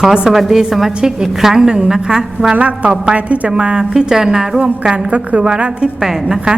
ขอสวัสดีสมาชิกอีกครั้งหนึ่งนะคะ วาระต่อไปที่จะมาพิจารณาร่วมกันก็คือวาระที่ 8 นะคะ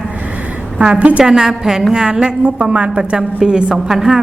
พิจารณาแผนงานและงบประมาณประจำปี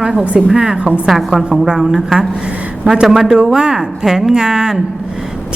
2565 ของสากลของเรานะคะ เราจะมาดูว่าแผนงาน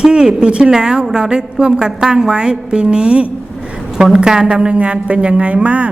ที่ปีที่แล้วเราได้ร่วมกันตั้งไว้ปีนี้ ผลการดำเนินงานเป็นยังไงบ้าง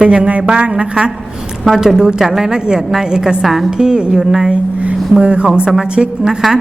เป็นยังไงบ้างนะคะ เราจะดูจากรายละเอียดในเอกสารที่อยู่ในมือของสมาชิกนะคะ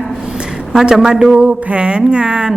เราจะมาดูแผนงาน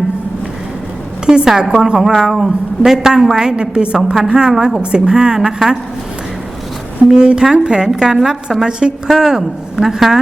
ที่สากลของเราได้ตั้งไว้ในปี 2565 นะคะ มีทั้งแผนการรับสมาชิกเพิ่มนะคะ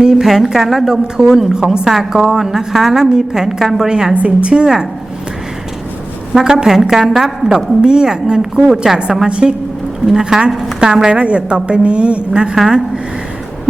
มีแผนการระดมทุนของสากลนะคะ และมีแผนการบริหารสินเชื่อ แล้วก็แผนการรับดอกเบี้ยเงินกู้จากสมาชิก นะคะ ตามรายละเอียดต่อไปนี้นะคะ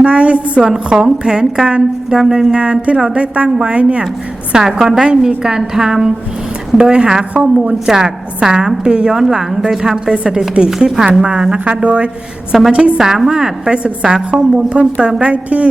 ในส่วนของแผนการดำเนินงานที่เราได้ตั้งไว้เนี่ยสากลได้มีการทำโดยหาข้อมูลจาก 3 ปีย้อนหลัง โดยทำเป็นสถิติที่ผ่านมานะคะ โดยสมาชิกสามารถไปศึกษาข้อมูลเพิ่มเติมได้ที่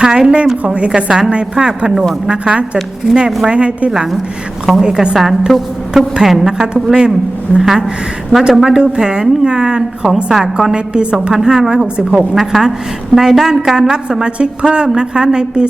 ท้ายเล่มของเอกสารในภาคผนวกนะคะ จะแนบไว้ให้ที่หลังของเอกสารทุก ทุกแผ่นนะคะทุกเล่มนะคะ เราจะมาดูแผนงานของสากลในปี 2566 นะคะ ในด้านการรับสมาชิกเพิ่มนะคะในปี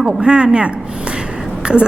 2565 เนี่ย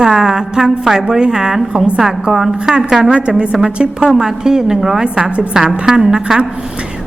อ่าทางฝ่ายบริหารของสากลคาดการว่าจะมีสมาชิกเพิ่มมาที่ 133 ท่านนะคะ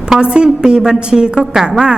พอสิ้นปีบัญชีก็กะว่า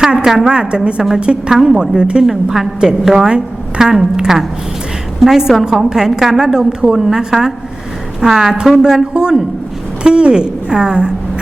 คาดการว่าจะมีสมาชิกทั้งหมดอยู่ที่ 1,700 ท่านค่ะ ในส่วนของแผนการระดมทุนนะคะ ทุนเรือนหุ้นที่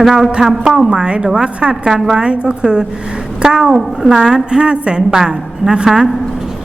เราทำเป้าหมายหรือว่าคาดการไว้ก็คือ9ล้าน5แสนบาทนะคะ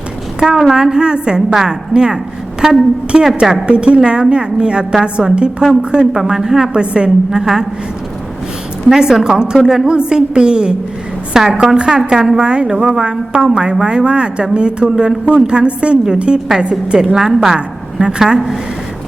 9ล้าน5แสนบาทเนี่ยถ้าเทียบจากปีที่แล้วเนี่ยมีอัตราส่วนที่เพิ่มขึ้นประมาณ5%นะคะในส่วนของทุนเรือนหุ้นสิ้นปีสากลคาดการไว้หรือว่าวางเป้าหมายไว้ว่าจะมีทุนเรือนหุ้นทั้งสิ้นอยู่ที่ 87 ล้านบาทนะคะ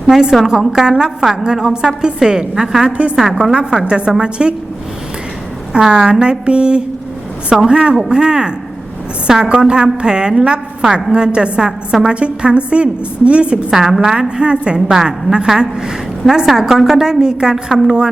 ในส่วนของการรับฝากเงินออมทรัพย์พิเศษนะคะ ที่สากลรับฝากจากสมาชิกในปี 2565 สากลทำแผนรับฝากเงินจากสสมาชิกทั้งสิ้น 23 ล้าน5แสนบาทนะคะ และสากลก็ได้มีการคำนวณ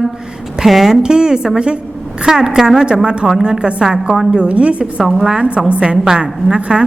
แผนที่สมาชิกคาดการว่าจะมาถอนเงินกับสากลอยู่ 22 ล้าน2แสนบาทนะคะ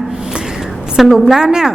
สรุปแล้วเนี่ย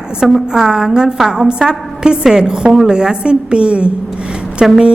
เงินฝากออมทรัพย์พิเศษคงเหลือสิ้นปี จะมี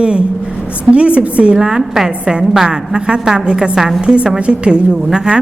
24 ล้าน8แสนบาทนะคะ ตามเอกสารที่สมาชิกถืออยู่นะคะ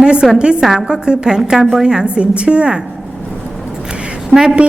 ในส่วนที่ 3 ก็คือแผนการบริหารสินเชื่อ ในปี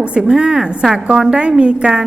2565สากลได้มีการ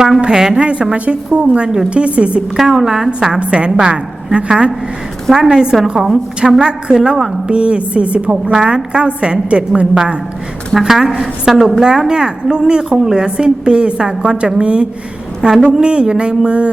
วางแผนให้สมาชิกกู้เงินอยู่ที่ 49 ล้าน3แสนบาท นะคะและในส่วนของชำระคืนระหว่างปี 46 ล้าน9แสน7หมื่นบาทนะคะ สรุปแล้วเนี่ยลูกหนี้คงเหลือสิ้นปีสากลจะมีลูกหนี้อยู่ในมือ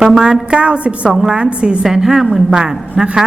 ประมาณ 92 ล้าน4แสน5หมื่นบาทนะคะ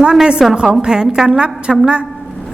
แล้วในส่วนของแผนการรับชำระ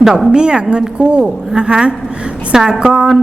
ดอกเบี้ยเงินกู้นะคะสากล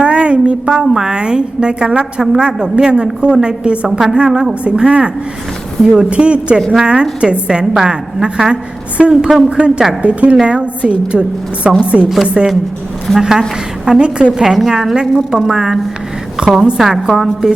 ได้มีเป้าหมายในการรับชำระดอกเบี้ยเงินกู้ในปี 2565 อยู่ที่7ล้าน7แสนบาทนะคะ ซึ่งเพิ่มขึ้นจากปีที่แล้ว 4.24%นะคะ อันนี้คือแผนงานและงบประมาณของสากลปี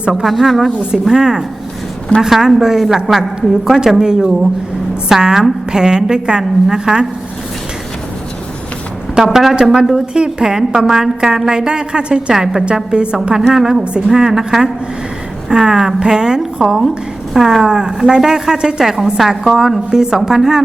2565 นะคะ โดยหลักๆอยู่ก็จะมีอยู่ 3 แผนด้วยกันนะคะ ต่อไปเราจะมาดูที่แผนประมาณการรายได้ค่าใช้จ่ายประจำปี 2565 นะคะอ่าแผนของ รายได้ค่าใช้จ่ายของสากลปี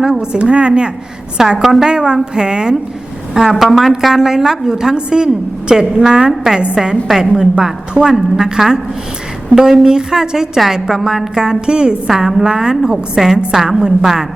2565 เนี่ยสากลได้วางแผนประมาณการรายรับอยู่ทั้งสิ้น7ล้าน8แสน8หมื่นบาทท้วนนะคะ โดยมีค่าใช้จ่ายประมาณการที่3ล้าน6แสน3หมื่นบาท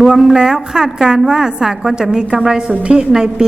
รวมแล้วคาดการว่าสากลจะมีกำไรสุทธิในปี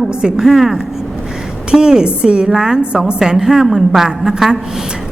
2565 ที่4ล้าน2แสน5หมื่นบาทนะคะ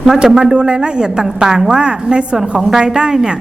เราจะมาดูรายละเอียดต่างๆ ว่าในส่วนของรายได้เนี่ย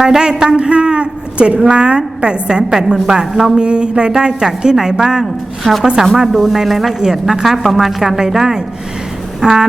รายได้ตั้ง 5 7ล้าน8แสน8หมื่นบาท เรามีรายได้จากที่ไหนบ้าง เราก็สามารถดูในรายละเอียดนะคะ ประมาณการรายได้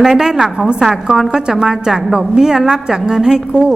รายได้หลักของสากลก็จะมาจากดอกเบี้ยรับจากเงินให้กู้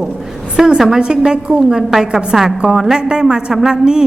ซึ่งสมาชิกได้กู้เงินไปกับสากลและได้มาชำระหนี้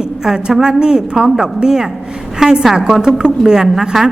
ชำระหนี้พร้อมดอกเบี้ย ให้สากลทุกๆเดือนนะคะ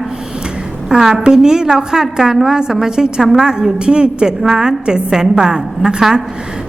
ปีนี้เราคาดการว่าสมาชิกชำระอยู่ที่7ล้าน7แสนบาทนะคะ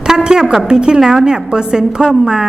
ถ้าเทียบกับปีที่แล้วเนี่ยเปอร์เซ็นต์เพิ่มมา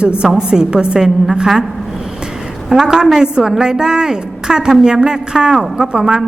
4.24เปอร์เซ็นต์นะคะ แล้วก็ในส่วนรายได้ค่าธรรมเนียมแลกข้าวก็ประมาณ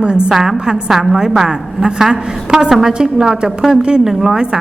13,300 บาทนะคะ เพราะสมาชิกเราจะเพิ่มที่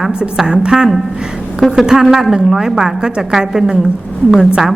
133 ท่าน ก็คือท่านละ 100 บาทก็จะกลายเป็น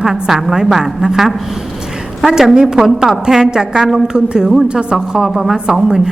13,300 บาทนะคะ ก็จะมีผลตอบแทนจากการลงทุนถือหุ้นชสคประมาณ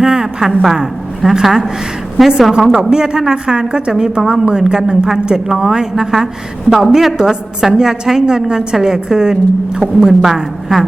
25,000 บาทนะคะ ในส่วนของดอกเบี้ยธนาคารก็จะมีประมาณหมื่นกัน 1,700 นะคะ ดอกเบี้ยตัวสัญญาใช้เงินเงินเฉลี่ยคืน 60,000 บาทค่ะ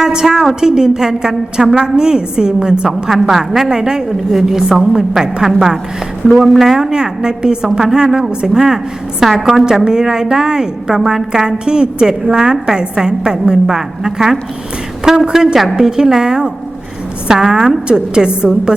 ค่าเช่าที่ดินแทนกันชำระหนี้ 42,000 บาท และรายได้อื่นๆ อีก 28,000 บาท รวมแล้วเนี่ย ในปี 2565 สากลจะมีรายได้ประมาณการที่7ล้าน8แสน80,000 บาทนะคะ เพิ่มขึ้นจากปีที่แล้ว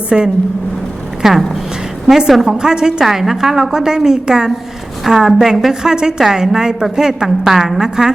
3.70%ค่ะ ในส่วนของค่าใช้จ่ายนะคะ เราก็ได้มีการ แบ่งเป็นค่าใช้จ่ายในประเภทต่างๆนะคะ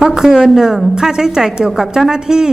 ก็คือ 1. ค่าใช้จ่ายเกี่ยวกับเจ้าหน้าที่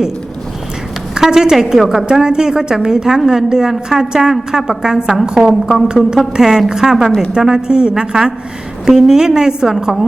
ค่าใช้จ่ายเกี่ยวกับเจ้าหน้าที่ก็จะมีทั้งเงินเดือน ค่าจ้าง ค่าประกันสังคม กองทุนทดแทน ค่าบำเหน็จเจ้าหน้าที่นะคะ ปีนี้ในส่วนของ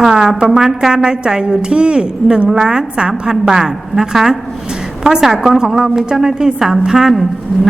อประมาณการรายจ่ายอยู่ที่1ล้าน3พันบาทนะคะเพราะสากลของเรามีเจ้าหน้าที่ 3 ท่าน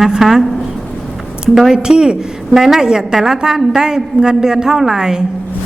นะคะโดยที่รายละเอียดแต่ละท่านได้เงินเดือนเท่าไหร่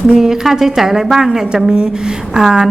มีค่าใช้จ่ายอะไรบ้างเนี่ยจะมี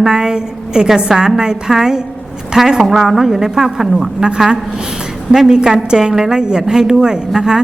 ในเอกสารในท้ายท้ายของเราเนาะอยู่ในภาพผนวกนะคะ ได้มีการแจงรายละเอียดให้ด้วยนะคะ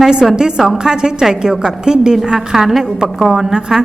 ในส่วนที่สองค่าใช้จ่ายเกี่ยวกับที่ดินอาคารและอุปกรณ์นะคะ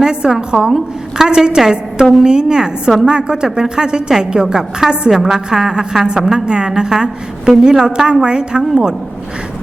ในส่วนของค่าใช้จ่ายตรงนี้เนี่ยส่วนมากก็จะเป็นค่าใช้จ่ายเกี่ยวกับค่าเสื่อมราคาอาคารสำนักงานนะคะปีนี้เราตั้งไว้ทั้งหมด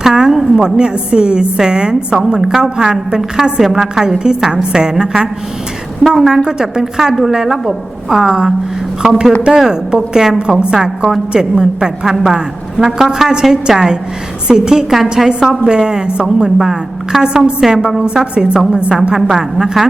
ทั้งหมดเนี่ยสี่แสนสองหมื่นเก้าพันเป็นค่าเสื่อมราคาอยู่ที่สามแสนนะคะ นอกนั้นก็จะเป็นค่าดูแลระบบอคอมพิวเตอร์โปรแกรมของสากล78,000 บาท แล้วก็ค่าใช้จ่าย สิทธิการใช้ซอฟต์แวร์ 20,000 บาท ค่าซ่อมแซมบำรุงทรัพย์สิน 23,000 บาทนะคะ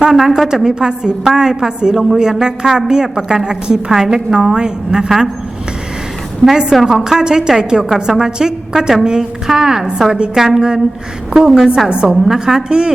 นอกนั้นก็จะมีภาษีป้าย ภาษีโรงเรียนและค่าเบี้ยประกันอัคคีภัยเล็กน้อยนะคะ ในส่วนของค่าใช้จ่ายเกี่ยวกับสมาชิกก็จะมีค่าสวัสดิการเงิน กู้เงินสะสมนะคะที่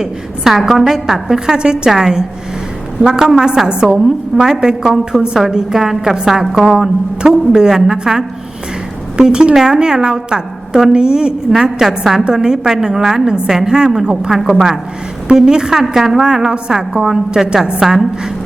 สากลได้ตัดเป็นค่าใช้จ่าย แล้วก็มาสะสมไว้เป็นกองทุนสวัสดิการกับสากลทุกเดือนนะคะ ปีที่แล้วเนี่ยเราตัดตัวนี้นะจัดสารตัวนี้ไป1นึ่งล้านหนึ่งแสนห้าหมื่นหกพันกว่าบาท ปีนี้คาดการว่าเราสากลจะจัดสรร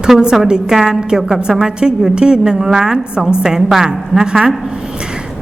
ทุนสวัสดิการเกี่ยวกับสมาชิกอยู่ที่1ล้าน2แสนบาทนะคะ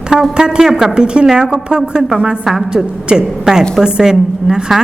ถ้าถ้าเทียบกับปีที่แล้วก็เพิ่มขึ้นประมาณ 3.78%นะคะ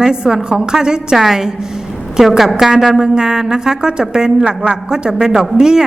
ในส่วนของค่าใช้จ่ายเกี่ยวกับการดำเนินงานนะคะ ก็จะเป็นหลักๆ ก็จะเป็นดอกเบี้ย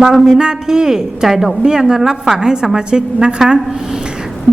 เรามีหน้าที่จ่ายดอกเบี้ยเงินรับฝากให้สมาชิกนะคะ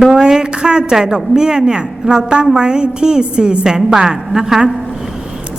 โดยค่าจ่ายดอกเบี้ยเนี่ย เราตั้งไว้ที่ 4 0 0แสนบาทนะคะ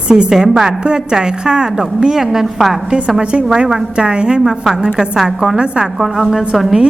4แสนบาทเพื่อจ่ายค่าดอกเบี้ยเงินฝากที่สมาชิกไว้วางใจให้มาฝากเงินกับสากลและสากลเอาเงินส่วนนี้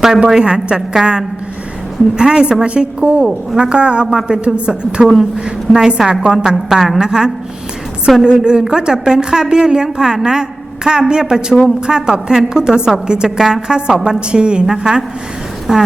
ไปบริหารจัดการให้สมาชิกกู้ แล้วก็เอามาเป็นทุนทุนในสากลต่างๆนะคะ ส่วนอื่นๆก็จะเป็นค่าเบี้ยเลี้ยงผ่านะ ค่าเบี้ยประชุม ค่าตอบแทนผู้ตรวจสอบกิจการค่าสอบบัญชีนะคะ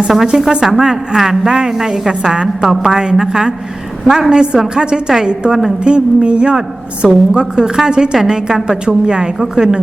สมาชิกก็สามารถอ่านได้ในเอกสารต่อไปนะคะ และในส่วนค่าใช้จ่ายอีกตัวหนึ่งที่มียอดสูงก็คือค่าใช้จ่ายในการประชุมใหญ่ก็คือ 1 4 0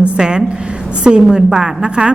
0 0 0 บาทนะคะ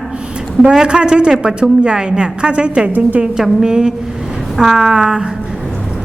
โดยค่าใช้จ่ายประชุมใหญ่เนี่ยค่าใช้จ่ายจริงๆจะมี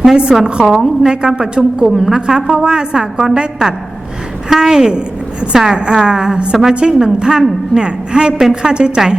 ในส่วนของในการประชุมกลุ่มนะคะ เพราะว่าสากลได้ตัดให้สาาสมาชิกหนึ่งท่านเนี่ยให้เป็นค่าใช้จ่าย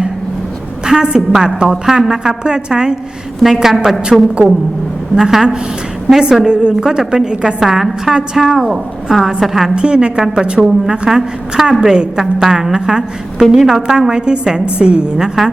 50 บาทต่อท่านนะคะ เพื่อใช้ในการประชุมกลุ่มนะคะ ในส่วนอื่นๆก็จะเป็นเอกสารค่าเช่าสถานที่ในการประชุมนะคะ ค่าเบรกต่างๆนะคะ ปีนี้เราตั้งไว้ที่แสนสี่นะคะ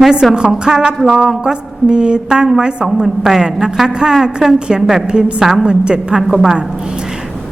ในส่วนของค่ารับรองก็มีตั้งไว้ 28,000นะคะ ค่าเครื่องเขียนแบบพิมพ์ 37,000 กว่าบาท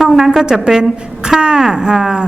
นอกนั้นก็จะเป็นค่าอ่า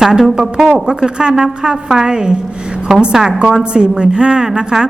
สาธารณูปโภคก็คือค่าน้ำค่าไฟของสากล45,000นะคะ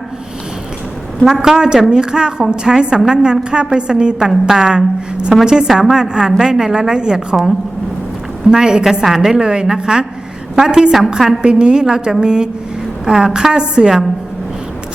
แล้วก็จะมีค่าของใช้สำนักงานค่าไปรษณีย์ต่างๆ สมาชิกสามารถอ่านได้ในรายละเอียดของในเอกสารได้เลยนะคะ และที่สำคัญปีนี้เราจะมีค่าเสื่อม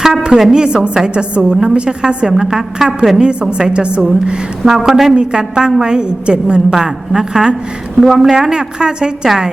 ค่าเผื่อหนี้สงสัยจะศูนย์นะไม่ใช่ค่าเสื่อมนะคะ ค่าเผื่อหนี้สงสัยจะศูนย์เราก็ได้มีการตั้งไว้อีก 70,000 บาทนะคะ รวมแล้วเนี่ยค่าใช้จ่าย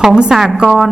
ของสากล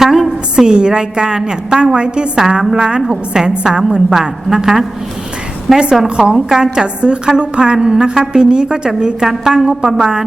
ทั้ง 4 รายการเนี่ยตั้งไว้ที่3ล้าน6แสน3หมื่นบาทนะคะ ในส่วนของการจัดซื้อคลุพันธ์นะคะ ปีนี้ก็จะมีการตั้งงบประมาณ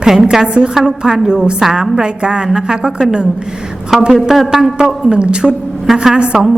แผนการซื้อคลุพันธ์อยู่ 3 รายการนะคะ ก็คือ 1 คอมพิวเตอร์ตั้งโต๊ะ 1 ชุด นะคะ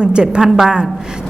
27,000 บาท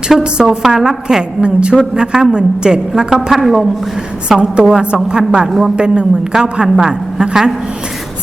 ชุดโซฟารับแขก 1 ชุดนะคะ17,000แล้วก็พัดลม 2 ตัว 2,000 บาท รวมเป็น 19,000 บาทนะคะ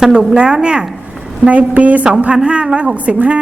สรุปแล้วเนี่ย ในปี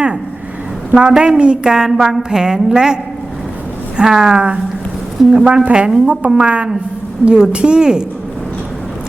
2565 เราได้มีการวางแผนและาวางแผนงบประมาณอยู่ที่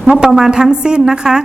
งบประมาณทั้งสิ้นนะคะ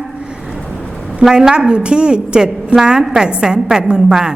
รายรับอยู่ที่7ล้าน8แสน8หมื่นบาท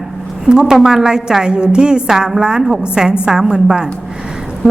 งบประมาณรายจ่ายอยู่ที่3ล้าน6แสน3หมื่นบาท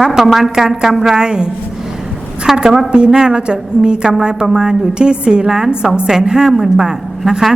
รับประมาณการกำไร คาดกันว่าปีหน้าเราจะมีกำไรประมาณอยู่ที่4ล้าน2แสน5หมื่นบาทนะคะ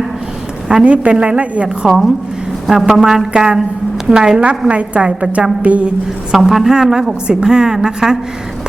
อันนี้เป็นรายละเอียดของประมาณการรายรับรายจ่ายประจำปี 2565 นะคะ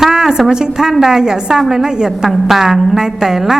ถ้าสมาชิกท่านใดอยากทราบรายละเอียดต่างๆ ในแต่ละ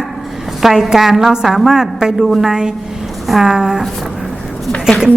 รายการเราสามารถไปดูใน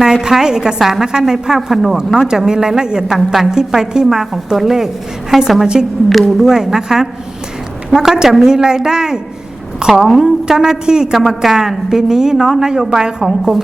ในท้ายเอกสารนะคะในภาคผนวก นอกจากมีรายละเอียดต่างๆ ที่ไปที่มาของตัวเลข ให้สมาชิกดูด้วยนะคะ แล้วก็จะมีรายได้ของเจ้าหน้าที่กรรมการปีนี้เนาะนโยบายของกรม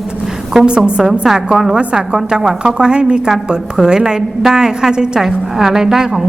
กรมส่งเสริมสากลหรือว่าสากลจังหวัดเขาก็ให้มีการเปิดเผยรายได้ค่าใช้จ่ายอ่ารายได้ของ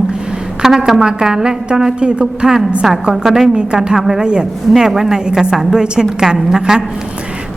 คณะกรรมการและเจ้าหน้าที่ทุกท่านสากลก็ได้มีการทำรายละเอียดแนบไว้ในเอกสารด้วยเช่นกันนะคะ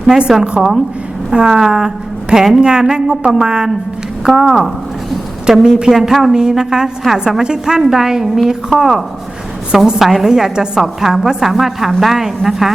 ในส่วนของอแผนงานและงบประมาณ ก็จะมีเพียงเท่านี้นะคะหากสมาชิกท่านใดมีข้อสงสัยหรืออยากจะสอบถามก็สามารถถามได้นะคะ